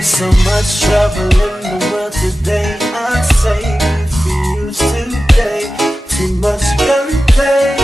There's so much trouble in the world today. I say refuse today. Too much gunplay.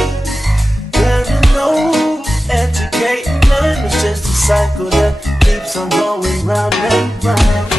There is no educating them. It's just a cycle that keeps on going round and round.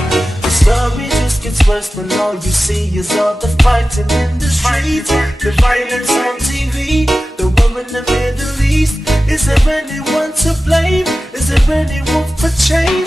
The story just gets worse when all you see is all the fighting in the streets, the violence on TV, the war in the Middle East. Is there anyone to blame? Is there anyone for change?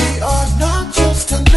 Number.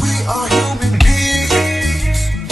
We are human beings.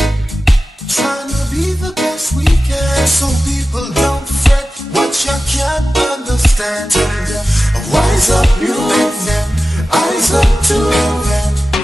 Trying to be the best we can. So people don't fret what you can't understand. Rise up, you. Eyes up to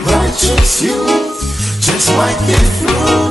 righteous youth. Just might get through.